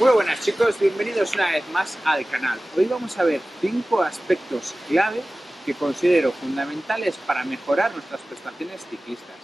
Muy buenas chicos, bienvenidos una vez más al canal. Hoy vamos a ver 5 aspectos clave que considero fundamentales para mejorar nuestras prestaciones ciclistas.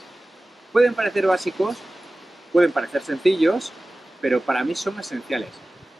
Pueden parecer básicos, pueden parecer sencillos, pero para mí son esenciales.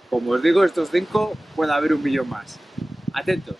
Como os digo, estos 5 puede haber un millón más. Atentos.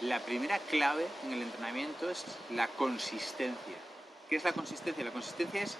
La primera clave en el entrenamiento es la consistencia. ¿Qué es la consistencia? La consistencia es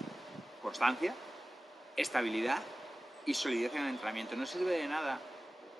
constancia, estabilidad y solidez en el entrenamiento. No sirve de nada.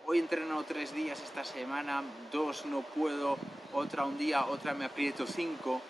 Hoy entreno tres días esta semana, dos no puedo, otra un día, otra me aprieto cinco.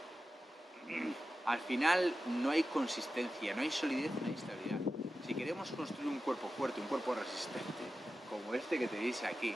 Al final no hay consistencia, no hay solidez, no hay estabilidad. Si queremos construir un cuerpo fuerte, un cuerpo resistente, como este que te dice aquí,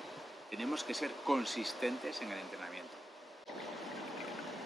tenemos que ser consistentes en el entrenamiento.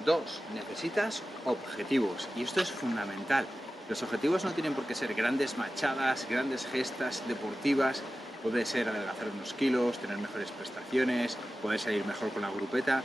Dos, necesitas objetivos y esto es fundamental. Los objetivos no tienen por qué ser grandes machadas, grandes gestas deportivas, puede ser adelgazar unos kilos, tener mejores prestaciones, poder salir mejor con la grupeta.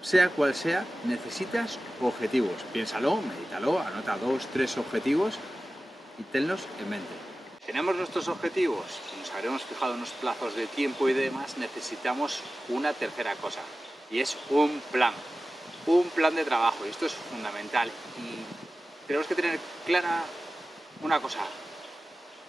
Sea cual sea, necesitas objetivos. Piénsalo, medítalo, anota dos, tres objetivos y tenlos en mente. Tenemos nuestros objetivos, nos habremos fijado unos plazos de tiempo y demás, necesitamos una tercera cosa y es un plan un plan de trabajo y esto es fundamental y tenemos que tener clara una cosa,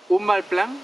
un mal plan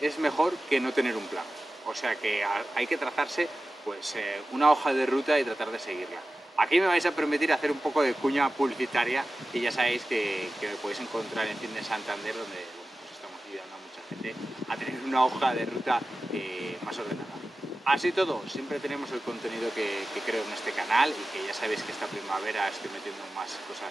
es mejor que no tener un plan, o sea que hay que trazarse pues eh, una hoja de ruta y tratar de seguirla. Aquí me vais a permitir hacer un poco de cuña publicitaria y ya sabéis que, me podéis encontrar en Fin de Santander donde pues estamos ayudando a mucha gente a tener una hoja de ruta eh, más ordenada. Así todo, siempre tenemos el contenido que, creo en este canal y que ya sabéis que esta primavera estoy metiendo más cosas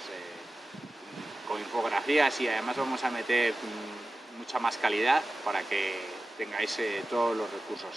eh, con infografías y además vamos a meter mm, mucha más calidad para que tengáis eh, todos los recursos.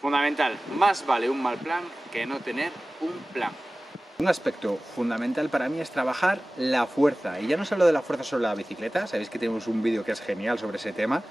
Fundamental, más vale un mal plan que no tener un plan. Un aspecto fundamental para mí es trabajar la fuerza. Y ya no os hablo de la fuerza sobre la bicicleta, sabéis que tenemos un vídeo que es genial sobre ese tema,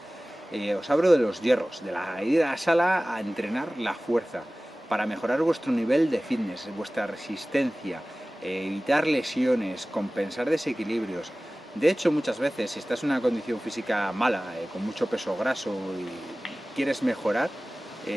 eh, os hablo de los hierros, de la ir a la sala a entrenar la fuerza, para mejorar vuestro nivel de fitness, vuestra resistencia, eh, evitar lesiones, compensar desequilibrios. De hecho, muchas veces, si estás en una condición física mala, eh, con mucho peso graso y quieres mejorar,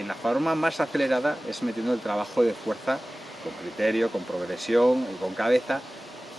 la forma más acelerada es metiendo el trabajo de fuerza con criterio, con progresión y con cabeza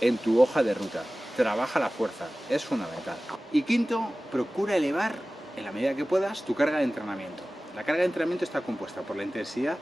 en tu hoja de ruta. Trabaja la fuerza, es fundamental. Y quinto, procura elevar en la medida que puedas, tu carga de entrenamiento. La carga de entrenamiento está compuesta por la intensidad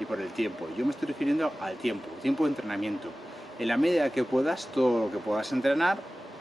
y por el tiempo. Yo me estoy refiriendo al tiempo, tiempo de entrenamiento. En la medida que puedas, todo lo que puedas entrenar,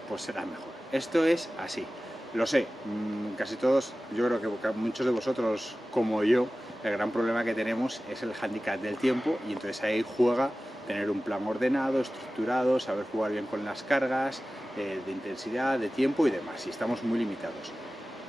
pues será mejor. Esto es así. Lo sé, mm, casi todos, yo creo que muchos de vosotros, como yo, el gran problema que tenemos es el handicap del tiempo y entonces ahí juega tener un plan ordenado, estructurado, saber jugar bien con las cargas, eh, de intensidad, de tiempo y demás. Y estamos muy limitados.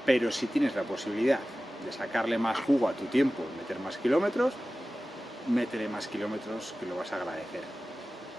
Pero si tienes la posibilidad de sacarle más jugo a tu tiempo y meter más kilómetros, métele más kilómetros que lo vas a agradecer.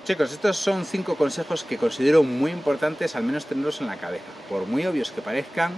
Chicos, estos son cinco consejos que considero muy importantes, al menos tenerlos en la cabeza. Por muy obvios que parezcan,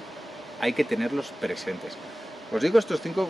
hay que tenerlos presentes. Os digo estos cinco,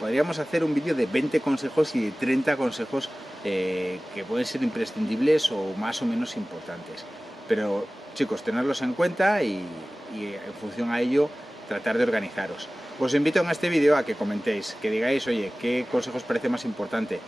podríamos hacer un vídeo de 20 consejos y de 30 consejos eh, que pueden ser imprescindibles o más o menos importantes. Pero chicos, tenerlos en cuenta y en función a ello tratar de organizaros. Os invito en este vídeo a que comentéis, que digáis, oye, ¿qué consejo os parece más importante?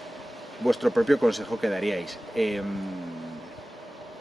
Vuestro propio consejo que daríais. Eh,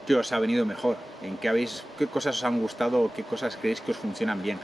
¿Qué os ha venido mejor? ¿En qué, habéis, qué cosas os han gustado qué cosas creéis que os funcionan bien?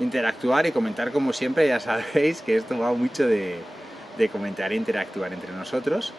Interactuar y comentar como siempre, ya sabéis que esto va mucho de, de comentar e interactuar entre nosotros.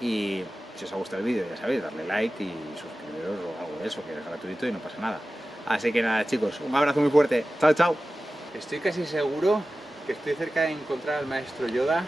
Y si os ha gustado el vídeo, ya sabéis, darle like y suscribiros o algo de eso, que es gratuito y no pasa nada. Así que nada chicos, un abrazo muy fuerte. Chao, chao. Estoy casi seguro que estoy cerca de encontrar al maestro Yoda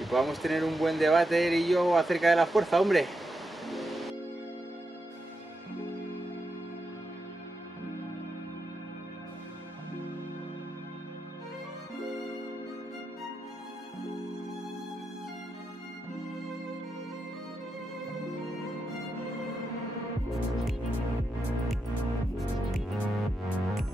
y podamos tener un buen debate él y yo acerca de la fuerza, hombre.